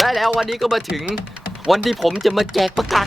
ได้แล้ววันนี้ก็มาถึงวันที่ผมจะมาแจกประกาศ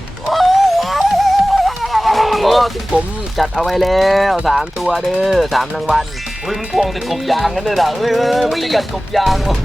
โอ้ที่ผมจัดเอาไว้แล้วสามตัวเด้อสามรางวัลเฮ้ยมันพวงแต่กบยางกันเลยนะเฮ้ยเฮ้ยไม่ใช่กัดกบยางว่ะ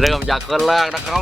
เริ่มจากคนแรกนะครับ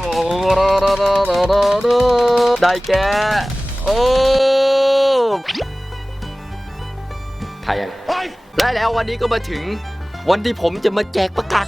ได้แก่โอ้ถ่ายยังได้แล้ววันนี้ก็มาถึงวันที่ผมจะมาแจกประกาศ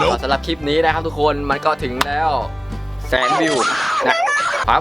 ก็สำหรับคลิปนี้นะครับทุกคนมันก็ถึงแล้วแสนวิวนะ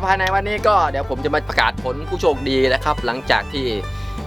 ภายในวันนี้ก็เดี๋ยวผมจะมาประกาศผลผู้โชคดีนะครับ หลังจากที่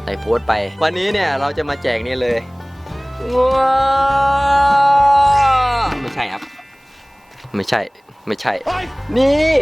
ได้โพสต์ไป วันนี้เนี่ยเราจะมาแจกนี่เลยว้าวไม่ใช่ครับ ไม่ใช่ไม่ใช่ นี่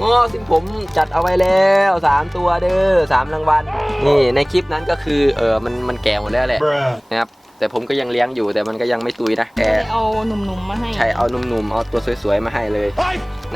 งอซึ่งผมจัดเอาไว้แล้วสามตัวเด้อสามรางวัลนี่ในคลิปนั้นก็คือเออมันมันแก่หมดแล้วแหละ Bruh. นะครับ แต่ผมก็ยังเลี้ยงอยู่แต่มันก็ยังไม่ตุยนะแกได้เอาหนุ่มๆมาให้ ใช่เอาหนุ่มๆเอาตัวสวยๆมาให้เลย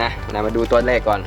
นะนะมาดูตัวแรกก่อน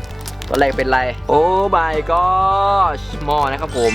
ตัวแรกเป็นไร โอ้ my gosh หม้อนะครับผม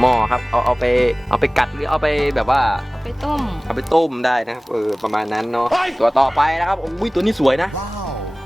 หม้อครับเอาเอาไปเอาไปกัดหรือเอาไปแบบว่าเอาไปต้ม เอาไปต้มได้นะครับเออประมาณนั้นเนาะตัวต่อไปนะครับโอ้ยตัวนี้สวยนะ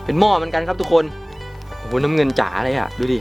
เป็นหม้อเหมือนกันครับทุกคนโอ้โหน้ำเงินจ๋าเลยอะดูดิ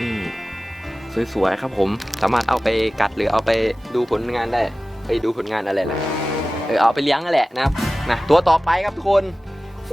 อืมสวยๆครับผมสามารถเอาไปกัดหรือเอาไปดูผลงานได้ ไปดูผลงานอะไรล่ะเออเอาไปเลี้ยงนั่นแหละนะครับนะตัวต่อไปครับทุกคน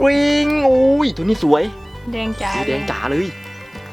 วิงอุ้ยตัวนี้สวย แดงจ๋าสีแดงจ๋าเลย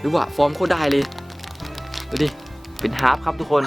ดูว่าฟอร์มโคตรได้เลยดูดิเป็นฮาร์ฟครับทุกคน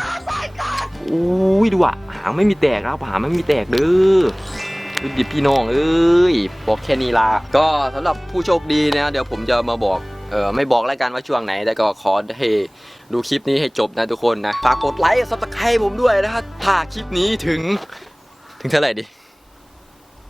อุ้ยดูอะหางไม่มีแตกครับหางไม่มีแตกเด้อดูดิพี่น้องเอ้ยบอกแค่นี้ละก็สำหรับผู้โชคดีนะ เดี๋ยวผมจะมาบอก เออไม่บอกแล้วกันว่าช่วงไหน แต่ก็ขอให้ดูคลิปนี้ให้จบนะทุกคนนะ ฝากกดไลค์ซับสไครต์ผมด้วยนะครับถ้าคลิปนี้ถึง ถึงเท่าไหร่ดิ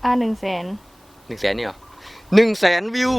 อ่าหนึ่งแสนหนึ่งแสนนี่เหรอหนึ่งแสนวิว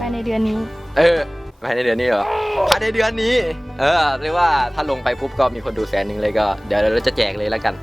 ภายในเดือนนี้ เออภายในเดือนนี้เหรอภายในเดือนนี้ เออเรียกว่าถ้าลงไปปุ๊บก็มีคนดูแสนหนึ่งเลยก็ เดี๋ยวเราจะแจกเลยแล้วกัน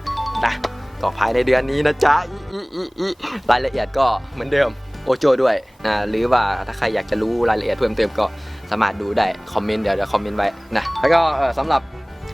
นะก็ภายในเดือนนี้นะจ๊ะอีอีอีอีรายละเอียดก็เหมือนเดิม โอโจด้วยนะหรือว่าถ้าใครอยากจะรู้รายละเอียดเพิ่มเติมก็สามารถดูได้คอมเมนต์เดี๋ยวเดี๋ยวคอมเมนต์ไว้นะแล้วก็เอ่อสำหรับ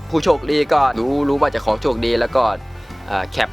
ผู้โชคดีก็รู้รู้ว่าจะของโชคดีแล้วก็เอ่อแคป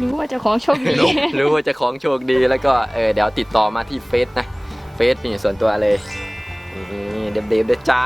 รู้ว่าเจะของโชคดีรู้ว่าจะของโชคดีแล้วก็เออเดี๋ยวติดต่อมาที่เฟซนะเฟซมีส่วนตัวเลยนี่เดฟเดฟเด้อจ้า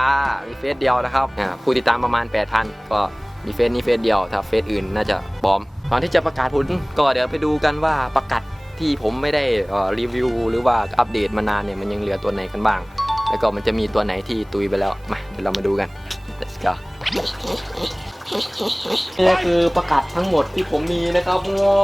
มีเฟซเดียวนะครับอ่าผู้ติดตามประมาณ 8,000 ก็มีเฟซนี้เฟซเดียวถ้าเฟซอื่นน่าจะปลอมก่อนที่จะประกาศผลก็เดี๋ยวไปดูกันว่าประกาศ ที่ผมไม่ได้เอ่อรีวิวหรือว่าอัปเดตมานานเนี่ยมันยังเหลือตัวไหนกันบ้าง แล้วก็มันจะมีตัวไหนที่ตุยไปแล้วมาเดี๋ยวเรามาดูกัน let's go นี่คือประกาศทั้งหมดที่ผมมีนะครับว้า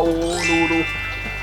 วดูดู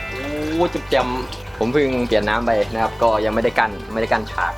โอ้จุดจำผมเพิ่งเปลี่ยนน้ำไปนะครับ ก็ยังไม่ได้กันไม่ได้กันฉาก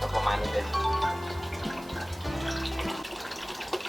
ก็ประมาณนี้เลย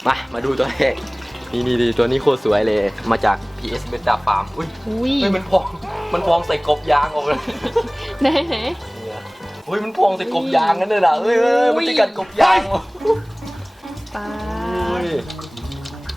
มา มาดูตัวแรก นี่นี่นี่ตัวนี้โคตรสวยเลย มาจาก PS Beta Farm อุ้ยอุ้ยเฮ้ยมันพอง มันพองใส่กบยางออกเลยไหนไหนเฮ้ยมันพองใส่กบยางนั่นเลยนะเฮ้ยเฮ้ยมันจะกัดกบยางว่ะปลาโอ้ย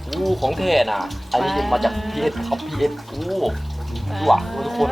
อู้ของแท้น่ะ อันนี้มาจากพีเอสครับพีเอสอู้ดูอะดูทุกคน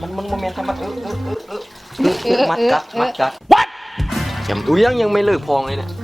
มันมันโมเมนต์ทำมันเออเออเออเออเออมัดกัดมัดกัด what ยังดูยังยังไม่เลิกพองเลยเนี่ยนี่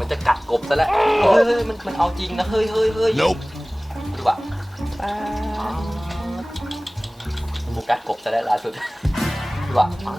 มันจะกัดกบซะแล้วเฮ้ยเฮ้ยมันมันเอาจริงนะเฮ้ยเฮ้ยเฮ้ย Nope. ดูอะปลาโฟกัสกบซะแล้วล่าสุดดูอะอ้าว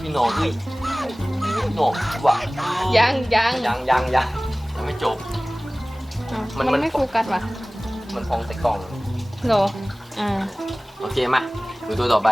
พี่น้องเฮ้ยพี่น้องดูอะยังยังยังยังยังยังไม่จบอ้าวมันมันมัน ไม่โฟกัสว่ะมันพองใส่กล่อง โหรออ่าโอเคมาดูตัวต่อไป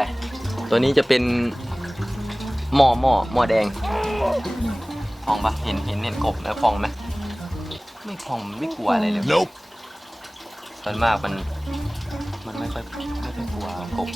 ตัวนี้จะเป็นหม้อหม้อหม้อแดง พองปะเห็นเห็นเห็นกบแล้วพองไหมไม่พองมันไม่กลัวอะไรเลย Nope. ส่วนมากมันมันไม่ค่อยไม่ค่อยกลัวกบ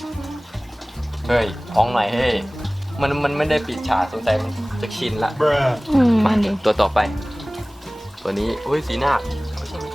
เฮ้ยพองหน่อยเฮ้ยมันมันไม่ได้ปิดฉากสงสัยมันจะชินละ Bruh. อืมมามันดิตัวต่อไป ตัวนี้โอ้ยสีหน้าคไม่ใช่ไหม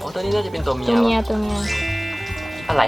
อ๋อตัวนี้น่าจะเป็นตัวเมียตัววะเมียตัวเมียอะไร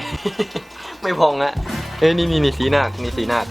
ไม่พองอะเอ้ยนี่นี่นี่สีหนักนี่สีหนัก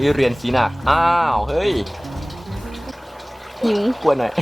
นี่เรียนสีหนัก อ้าว เฮ้ยหิวกลัวหน่อย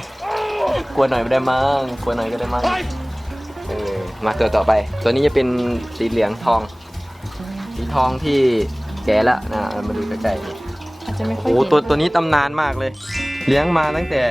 กลัวหน่อยไม่ได้มั้งกลัวหน่อยก็ได้มั้งเออมาตัวต่อไป ตัวนี้จะเป็นสีเหลืองทอง สีทองที่แก่แล้วนะเอามาดูใกล้ๆนี่อาจจะไม่ค่อยโอ้โหเห็นตัวตัวนี้ตำนานมากเลย เลี้ยงมาตั้งแต่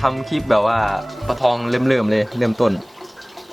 ทำคลิปแบบว่าปลาทองเริ่มๆเลย เริ่มต้น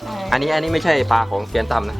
อ่าอันนี้อันนี้ไม่ใช่ปลาของเซียนตั้มนะ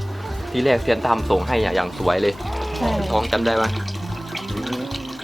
ทีแรกเซียนตามส่งให้อะอย่างสวยเลย ใช่ท้องจำได้ไหม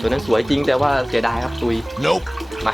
ตัวนั้นสวยจริงแต่ว่าเสียดายครับตุย Nope. มา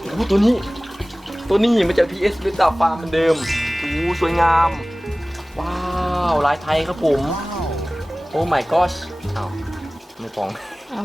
โอ้โหตัวนี้ ตัวนี้มาจาก PS เป็นดาบฟาร์มเหมือนเดิมโอ้โหสวยงาม ว้าวลายไทยครับผม โอ้ my gosh อ้าวไม่ฟองเอา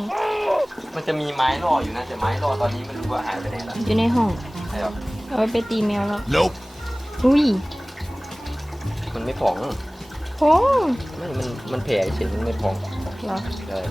มันจะมีไม้รออยู่นะแต่ไม้รอตอนนี้ไม่รู้ว่าหายไปไหนแล้วอยู่ในห้อง ใช่ครับเอาไว้ไปตีแมวแล้ว Nope. อุ้ยมันไม่พองโอ้ไม่มันมันแผลเฉยมันไม่พองเหรอเลย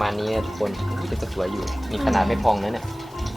ประมาณนี้นะทุกคนอุ๊ยแต่ก็สวยอยู่นี่ขนาดไม่พองนะเนี่ย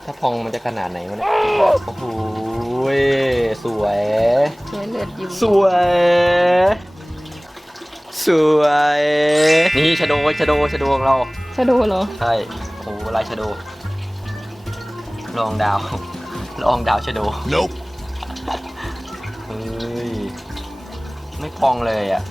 ถ้าพองมันจะขนาดไหนวะเนี่ย โอ้โหสวย สวยเลือดอยู่สวย สวย นี่ชะโดชะโดชะโดของเรา ชะโดเหรอ ใช่ โอ้โหลายชะโด ลองดาว ลองดาวชะโด Nope. เฮ้ย ไม่พองเลยอะ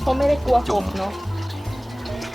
เขาไม่ได้กลัวกบเนาะ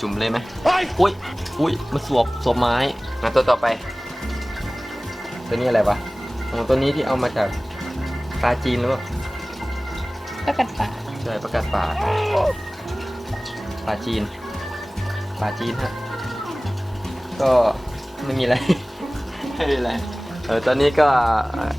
จุ่มเลยไหม Hey! อุ้ยอุ้ยมันสวบสวบไม้มาตัวต่อไป ตัวนี้อะไรวะอ๋อตัวนี้ที่เอามาจากปลาจีนหรือเปล่าประกัดป่าใช่ประกาศป่าปลาจีนปลาจีนฮะก็ไม่มีอะไรไม่มีอะไรเออตอนนี้ก็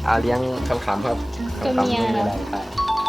อาเลี้ยงขำๆครับตัวขำๆเมียไม่มีเหรอะอไรใช่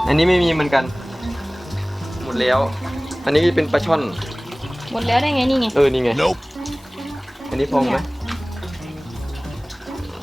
อันนี้ไม่มีเหมือนกัน หมดแล้ว อันนี้เป็นปลาช่อน หมดแล้วได้ไงนี่ไง เออ นี่ไง Nope. อันนี้พองไหม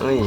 เอ้ย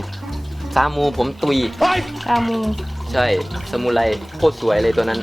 ซามูผมตุย Hey! ตามู ใช่สมุไรโคตรสวยเลยตัวนั้น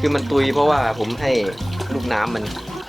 คือมันตุยเพราะว่าผมให้ลูกน้ำมัน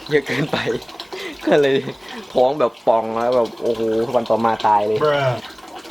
เยอะเกินไป ก็เลยท้องแบบป่องแล้วแบบโอ้โหวันต่อมาตายเลย Bruh.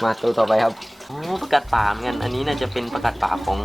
มาตัวต่อไปครับอ๋อประกาศป่าเหมือนกัน อันนี้น่าจะเป็นประกาศป่าของ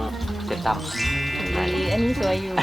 เซตตั มอุ๊ยอันนี้สวยอยู่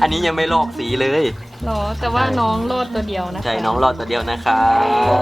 อันนี้ยังไม่ลอกสีเลยเหรอแต่ว่าน้องรอดตัวเดียวนะคะใช่น้องรอดตัวเดียวนะคะ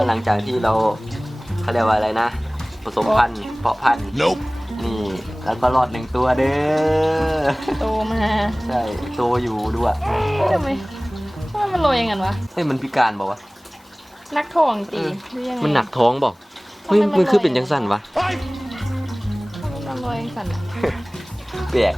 หลังจากที่เราเขาเรียกว่าอะไรนะ ผสมพันธุ์เพาะพันธุ์ Nope. นี่แล้วก็รอดหนึ่งตัวเด้อโตมาใช่โตอยู่ด้วยเฮ้ยทำไมทำไมมันลอยอย่างนั้นวะเฮ้ยมันพิการบอกว่าวนักท่องตีเออหรือยังไงะมันหนักท้องบอกเฮ้ยทำไมมันมันคือลอยเป็นจังสั้นวะ Hey! มันลอยสั่นอะแปลก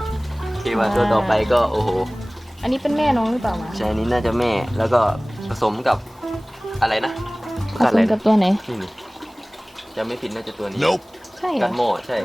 ที่ว่าตัวต่อไปก็โอ้โห อันนี้เป็นแม่น้องหรือเปล่าวะใช่อันนี้น่าจะแม่แล้วก็ผสมกับอะไรนะผกัดสอะไรมกับนะตัวไหนนี่นี่จะไม่ผิดน่าจะตัวนี้ Nope. ใช่เหรกัอดหม้อใช่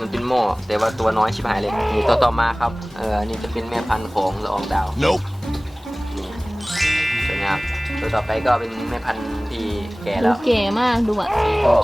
มันเป็นหม้อแต่ว่าตัวน้อยชิบหายเลยนี่ตัวต่อมาครับเอออันนี้จะเป็นแม่พันธุ์ของละอองดาว Nope. นี่สวยงามตัวต่อไปก็เป็นแม่พันธุ์ที่แก่ดูแล้วแก่มากดูอะก็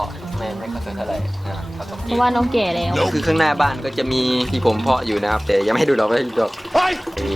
ไม่ไม่ค่อยสวยเท่าไหร่นะครับก็เพราะว่าน้องแก่แล้ว Nope. คือข้างหน้าบ้านก็จะมีที่ผมเพาะอยู่นะครับ แต่ยังไม่ให้ดูดอกไม่ให้ดูดอก Hey! เอ้ย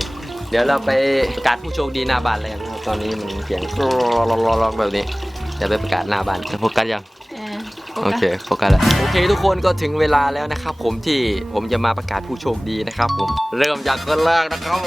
เดี๋ยวเราไปประกาศผู้โชคดีหน้าบ้านเลยกันนะครับตอนนี้มันเสียงรอรอรอรอแบบนี้เดี๋ยวไปประกาศหน้าบ้านจะโฟกัสยังอ่าโอเคโฟกัสแล้วโอเคทุกคนก็ถึงเวลาแล้วนะครับ ผมที่ผมจะมาประกาศผู้โชคดีนะครับผมเริ่มจากคนแรกนะครับ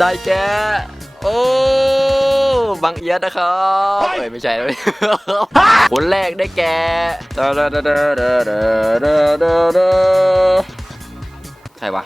ได้แก่ โอ้บังเอียดนะครับเอ้ยไม่ใช่แล้วคนแรกได้แก่ใครวะ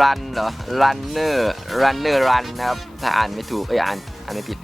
รันเหรอรันเนอร์รันเนอร์รันนะครับ ถ้าอ่านไม่ถูกเอ้ยอ่านอ่านไม่ผิด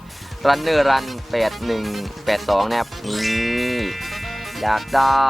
รันเนอร์รัน8182นะครับนี่อยากได้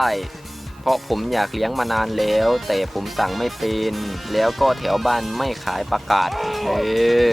เพราะผมอยากเลี้ยงมานานแล้ว แต่ผมสั่งไม่เป็น แล้วก็แถวบ้านไม่ขายประกาศเอ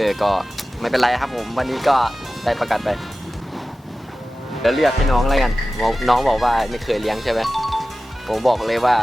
อก็ ไม่เป็นไรครับผมวันนี้ก็ได้ประกาศไปเดี๋ยวเรียกให้น้องอะไรกันน้องบอกว่าไม่เคยเลี้ยงใช่ไหมผมบอกเลยว่า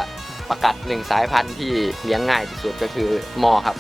ประกาศหนึ่งสายพันธุ์ที่เลี้ยงง่ายที่สุดก็คือหม้อครับ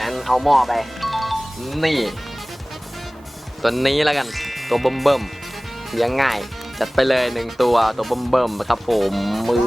งั้นเอาหม้อไป นี่ตัวนี้แล้วกันตัวเบิ่มเบิ่มเลี้ยงง่าย จัดไปเลยหนึ่งตัวตัวเบิ่มเบิ่มครับผมมือ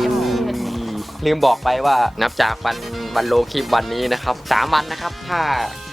ลืมบอกไปว่านับจากวันวันโลคลิปวันนี้นะครับสามวันนะครับ ถ้า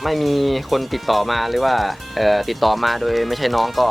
ไม่มีคนติดต่อมาหรือว่าเอ่อติดต่อมาโดยไม่ใช่น้องก็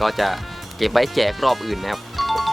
ก็จะเก็บไว้แจกรอบอื่นนะครับโอเค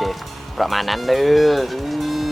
ประมาณนั้นเด้ออื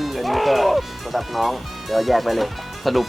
ออันนี้ก็สำหรับน้อง เดี๋ยวแยกไปเลย สรุป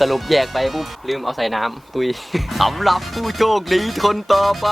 สรุปแยกไปปุ๊บลืมเอาใส่น้ำตุยสำหรับผู้โชคดีคนต่อไป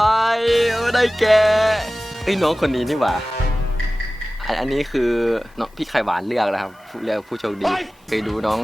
เออได้แก่ไอ้ยน้องคนนี้นี่หว่า อันอันนี้คือน้องพี่ไข่หวานเลือกนะครับผู้เลือกผู้โชคดีเคยดูน้อง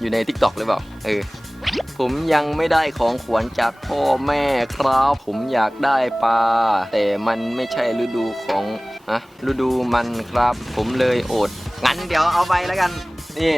อยู่ในทิกตอกหรือเปล่าเออผมยังไม่ได้ของขวัญจากพ่อแม่ครับ ผมอยากได้ปลาแต่มันไม่ใช่ฤดูของอะฤดูมันครับ ผมเลยอด งั้นเดี๋ยวเอาไปแล้วกัน นี่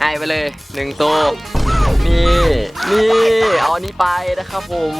ให้ไปเลยหนึ่งตัวนี่นี่เอาอันนี้ไปนะครับผม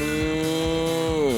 นี่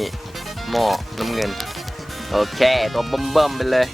หม้อน้ำเงิน โอเค ตัวเบิ่มๆไปเลย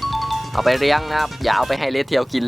เอาไปเลี้ยงนะครับ อย่าเอาไปให้เลสเทียวกิน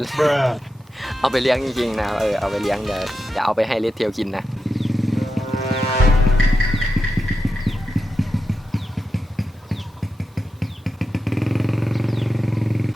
เอาไปเลี้ยงจริงๆนะ เออ เอาไปเลี้ยงอย่าอย่าเอาไปให้เลสเทียวกินนะ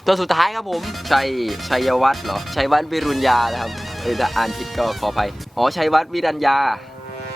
ตัวสุดท้ายครับผม ชัย ชัยวัฒน์เหรอ ชัยวัฒน์วิรุญญานะครับ เออถ้าอ่านผิดก็ขออภัย อ๋อ ชัยวัฒน์วิรัญญา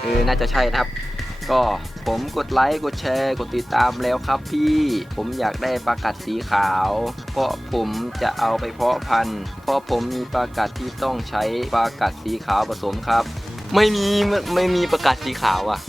เออ น่าจะใช่นะครับ ก็ ผมกดไลค์กดแชร์กดติดตามแล้วครับพี่ ผมอยากได้ปลากัดสีขาว เพราะผมจะเอาไปเพาะพันธุ์เพราะผมมีปลากัดที่ต้องใช้ปลากัดสีขาวผสมครับ ไม่มีไม่ไม่มีปลากัดสีขาวอะ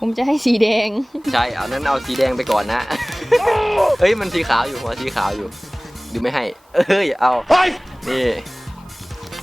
ผมจะให้สีแดง ใช่เอานั้นเอาสีแดงไปก่อนนะเอ้ยมันสีขาวอยู่หัวสีขาวอยู่ดูไม่ให้ เอ้ยเอานี่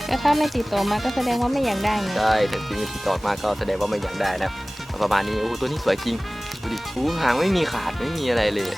ก็ถ้าไม่ติดต่อมาก็แสดงว่าไม่อยากได้ไงใช่แต่ทีนี้ติดต่อมาก็แสดงว่าไม่อยากได้นะครับเอา ประมาณนี้โอ้โหตัวนี้สวยจริงดูดิหูหางไม่มีขาดไม่มีอะไรเลย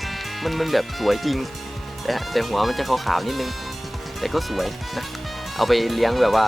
มันมันแบบสวยจริง แต่แต่หัวมันจะขาวๆนิดนึง แต่ก็สวยนะเอาไปเลี้ยงแบบว่า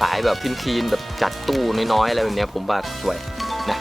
สายแบบพินคีนแบบจัดตู้น้อยๆอะไรแบบเนี้ยผมว่าสวยนะ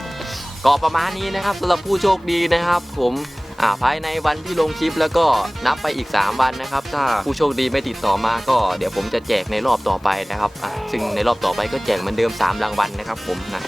ก็ประมาณนี้นะครับสำหรับผู้โชคดีนะครับ ผม อ่าภายในวันที่ลงคลิปแล้วก็นับไปอีก 3 วันนะครับ ถ้าผู้โชคดีไม่ติดต่อมาก็เดี๋ยวผมจะแจกในรอบต่อไปนะครับอ่าซึ่งในรอบต่อไปก็แจกเหมือนเดิม 3 รางวัลนะครับผมนะ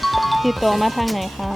ติดต่อมาทางไหนคะ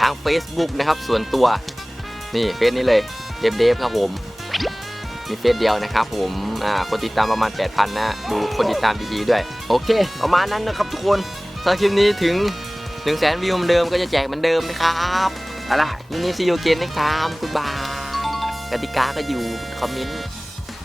ทาง Facebook นะครับส่วนตัวนี่เฟซนี้เลยเดฟเดฟครับผมมีเฟซเดียวนะครับผมอ่าคนติดตามประมาณ 8,000 นะ ดูคนติดตามดีๆด้วย โอเค ประมาณนั้นนะครับทุกคนถ้าคลิปนี้ถึง1 0 0 0 0แสนวิวเหมือนเดิมก็จะแจกเหมือนเดิมนะครับ เอาล่ะยินดีซีโอเกนนะครับคุณบายกติกาก็อยู่คอมเมนต์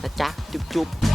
นะจ๊ะ จุ๊บๆ